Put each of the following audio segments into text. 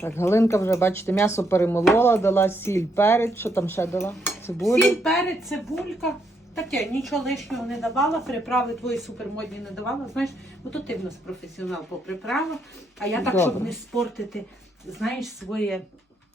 Так, Галинка вже, бачите, м'ясо перемолола, дала сіль, перець, що там ще дала? Цибулю. Сіль, перець, цибулька. Таке, нічого лишнього не давала, приправи твої супермодні не давала. Знаєш, ото ти в нас професіонал по приправах, а я так, щоб не спортити, знаєш, своє,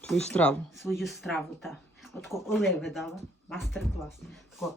Твою страву. свою страву. Та. От тако оливи дала. Мастер-клас. Тако.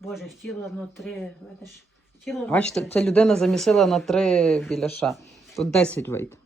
Боже, хотіла ну три, видиш, хотіла. Бачите, ця людина замісила на три біляша. Тут 10 вийде.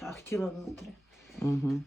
А хотіла внутри. Угу.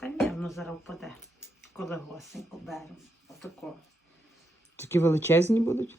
Та ні, воно зараз впаде. Коли госенько беремо. Отако. Такі величезні будуть.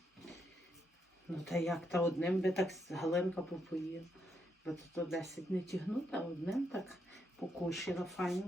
Ну та як, та одним би так Галинка попоїла. Бо то 10 не тягнути, а одним так покушила файно.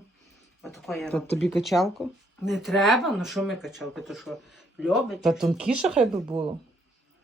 Отако я Та роблю. тобі качалку. Не треба, ну що ми качалки, то що любить? Та тонкіше хай би було.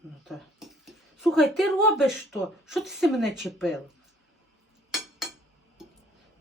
Ну, та. Слухай, ти робиш то. Що ти си мене чепила?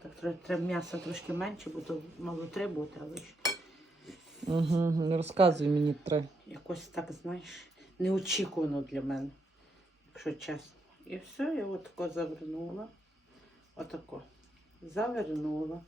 Так, треба, м'яса трошки менше, бо то мало три бути, але ж Угу. Не розказуй мені три. якось так, знаєш, неочікувано для мене, якщо чесно. І все, я отако завернула. Отако. Завернула.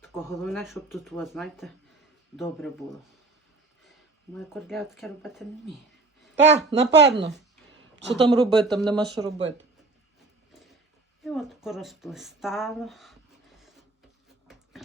Тако головне, щоб тут, о, знаєте, добре було. Моя кордя таке робити не вміє. Та, напевно. Що там робити? Там нема що робити. І от.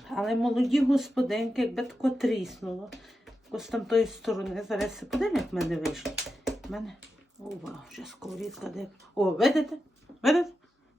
Але молоді господинки, якби тако тріснуло. Ось там тої сторони. Зараз подивимо, як в мене вийшло. В мене. О, вау, вже сковорідка де. О, видите? Видите?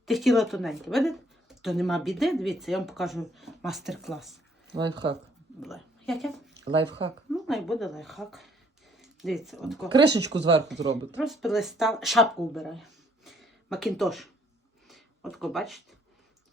Ти хотіла тоненьке, видите? То нема біди, дивіться, я вам покажу мастер-клас. Лайфхак. Як як? Лайфхак. Ну, най буде лайфхак. Дивіться, от тако. Кришечку зверху зробити. Розпилистала, шапку вбираю. Макінтош. От ко бачите?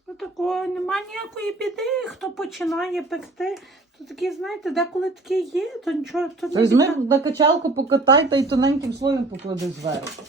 Ну такого нема ніякої біди. Хто починає пекти, то такі, знаєте, деколи такі є, то нічого, то не Візьми біда. на качалку, покатай та й тоненьким слоєм поклади зверху.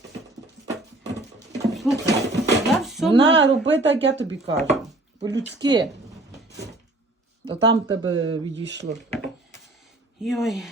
Слухай, я все На, роби так, я тобі кажу. По-людськи. То там тебе відійшло. Йой,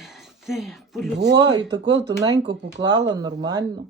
ти по-людськи. Во, і тако тоненько поклала, нормально.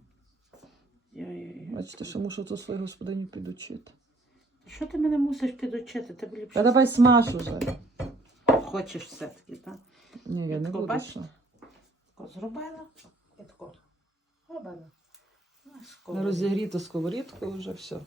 Бачите, що мушу то свою господиню підучити. Що ти мене мусиш підучити? Ти б Та давай смаж уже. хочеш все-таки, так? Ні, я не буду. бачиш? зробила. І тако. Обана. На Не сковорідку. вже все.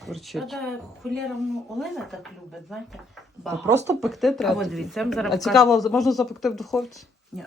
Скворчить. Правда, холєра, ну, Олена так любить, знаєте. Багато. просто пекти треба. от дивіться, зараз А цікаво, можна запекти в духовці? Ні.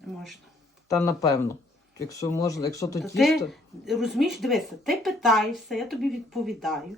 Не можна. Та напевно. Якщо можна, якщо то То тісто. ти розумієш, дивися, ти питаєшся, я тобі відповідаю.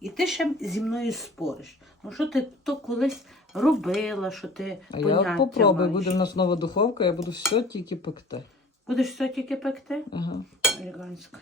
І ти ще зі мною спориш. Ну що ти то колись робила, що ти А я поняття от попробую, маєш. буде в нас нова духовка, я буду все тільки пекти. Будеш все тільки пекти? Ага. Елегантсько.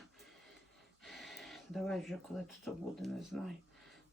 Давай вже, коли це буде, не знаю.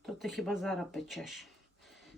То ти хіба зараз печеш.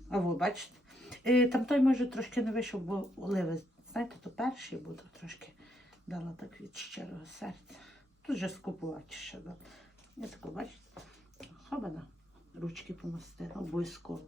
А ви бачите? Е, там той може трошки не вийшов, бо оливи, знаєте, то перший буде трошки дала так від щирого серця. Скупувати ще дала. Я тако, бачите? Хабана. Ручки помастила, обов'язково.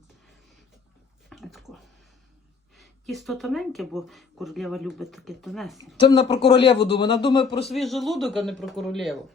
Тісто тоненьке, бо королева любить таке тонесеньке. Це вона про королеву думає. Вона думає про свій желудок, а не про королеву.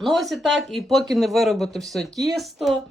Ну, ось і так, і поки не виробити все тісто,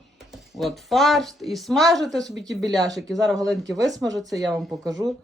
от фарш, і смажити собі ті біляшики. Зараз галинки висмажаться, я вам покажу,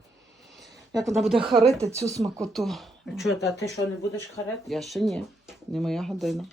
як вона буде харити цю смакоту. Чого, а ти що, не будеш харити? Я ще ні, не моя година.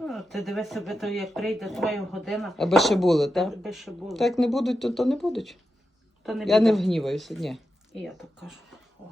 Ну, ти дивися, би то як прийде твоя година, Аби ще були, так? так ще було. Так не будуть, то, то не будуть. То не Я не вгніваюся, ні. І я так кажу. О,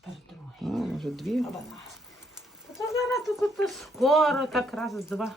тепер другий. А, може дві. Та то зараз то скоро, так раз, два.